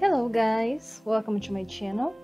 Hello guys, welcome to my channel.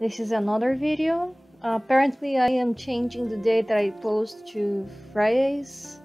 This is another video. Apparently I am changing the date that I post to Fridays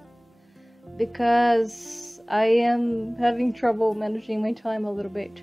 because I am having trouble managing my time a little bit.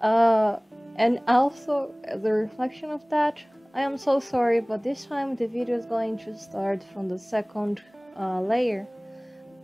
Uh, and also, as a reflection of that, I am so sorry, but this time the video is going to start from the second uh, layer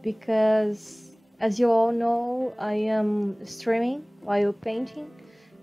because as you all know, I am streaming while painting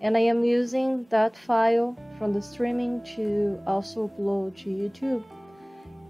and I am using that file from the streaming to also upload to YouTube.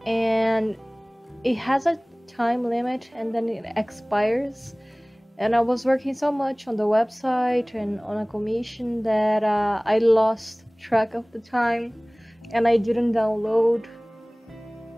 And it has a time limit and then it expires. And I was working so much on the website and on a commission that uh, I lost track of the time and I didn't download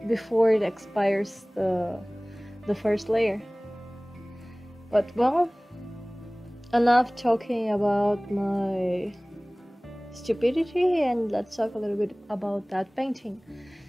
before it expires the the first layer. But well, enough talking about my stupidity and let's talk a little bit about that painting.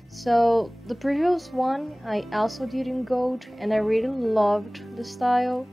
So the previous one I also did in gold and I really loved the style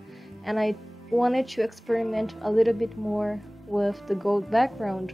and I wanted to experiment a little bit more with the gold background.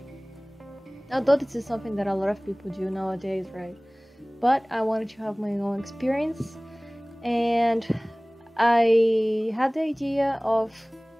Although this is something that a lot of people do nowadays, right? But I wanted to have my own experience and I had the idea of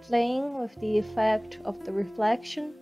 playing with the effect of the reflection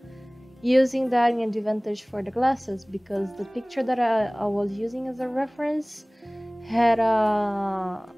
using that in advantage for the glasses because the picture that I, I was using as a reference had a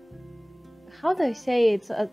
how do I say it? it's a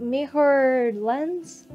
mirror lens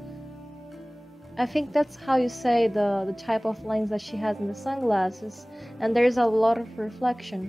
I think that's how you say the, the type of lens that she has in the sunglasses and there's a lot of reflection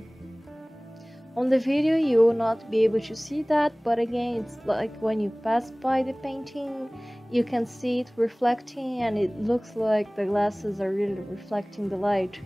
on the video you will not be able to see that, but again it's like when you pass by the painting you can see it reflecting and it looks like the glasses are really reflecting the light.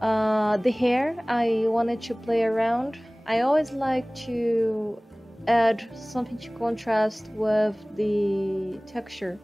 Uh, the hair, I wanted to play around. I always like to add something to contrast with the texture.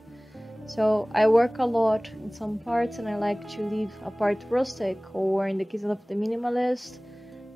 So I work a lot in some parts and I like to leave a part rustic or in the case of the minimalist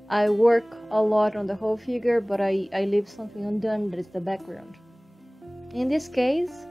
I work a lot on the whole figure, but I, I leave something undone that is the background. In this case,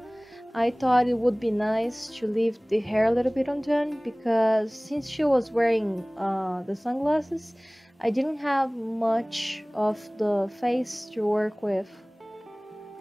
I thought it would be nice to leave the hair a little bit undone because since she was wearing uh, the sunglasses, I didn't have much of the face to work with.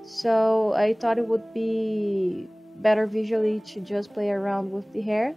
So I thought it would be better visually to just play around with the hair.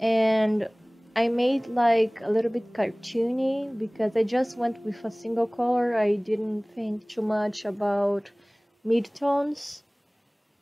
And I made like a little bit cartoony because I just went with a single color. I didn't think too much about midtones.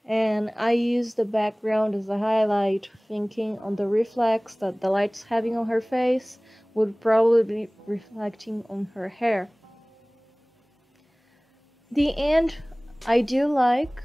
And I used the background as a highlight, thinking on the reflex that the light's having on her face would probably be reflecting on her hair. The end I do like.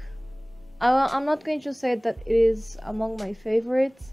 I'm not going to say that it is among my favorites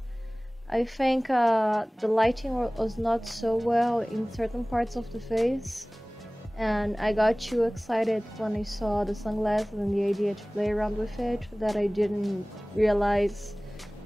I think uh, the lighting was not so well in certain parts of the face and I got too excited when I saw the sunglasses and the idea to play around with it that I didn't realize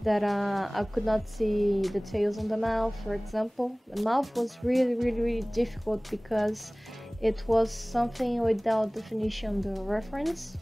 that uh, I could not see the tails on the mouth for example. The mouth was really really really difficult because it was something without definition on the reference.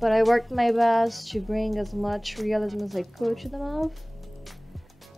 But I worked my best to bring as much realism as I could to the mouth.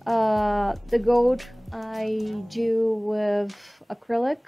Uh, the gold I do with acrylic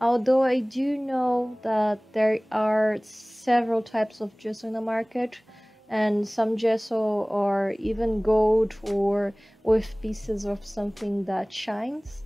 although I do know that there are several types of gesso in the market and some gesso are even gold or with pieces of something that shines.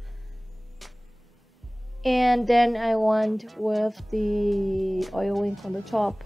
And then I went with the oil ink on the top.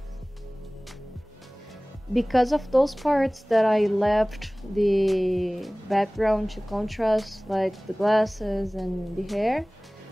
Because of those parts that I left the background to contrast like the glasses and the hair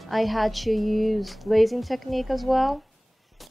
I had to use glazing technique as well.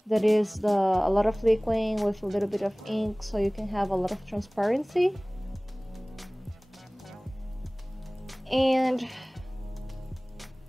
That is the a lot of liquid with a little bit of ink so you can have a lot of transparency. And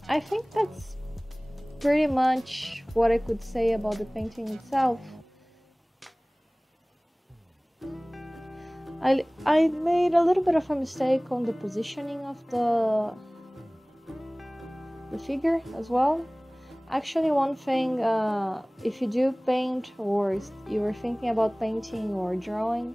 I think that's pretty much what I could say about the painting itself. I, I made a little bit of a mistake on the positioning of the the figure as well. Actually, one thing, uh, if you do paint or you are thinking about painting or drawing,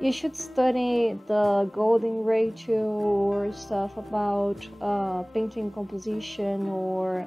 you should study the golden ratio or stuff about uh, painting composition or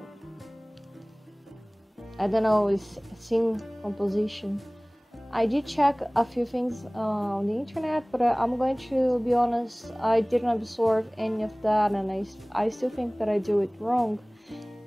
I don't know, scene composition. I did check a few things uh, on the internet, but I, am going to be honest, I didn't absorb any of that, and I, I still think that I do it wrong.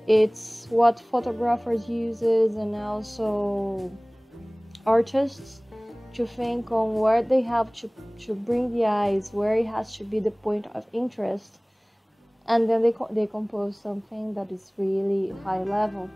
It's what photographers uses and also artists to think on where they have to, to bring the eyes, where it has to be the point of interest, and then they, they compose something that is really high level.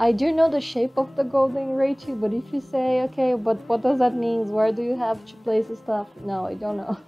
I do know the shape of the golden ratio, but if you say, okay, but what does that mean? Where do you have to place the stuff? No, I don't know.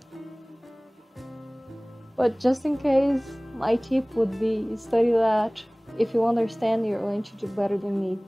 But just in case, my tip would be study that. If you understand, you're going to do better than me.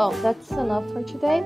Well, that's enough for today.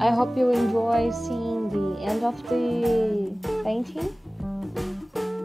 I hope you enjoy seeing the end of the painting.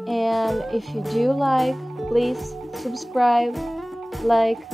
And if you do like, please subscribe, like,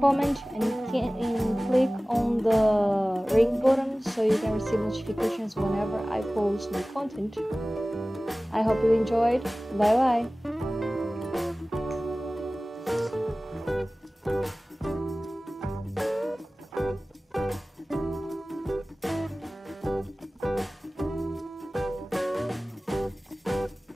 comment, and, and click on the ring button so you can receive notifications whenever I post new content. I hope you enjoyed. Bye bye.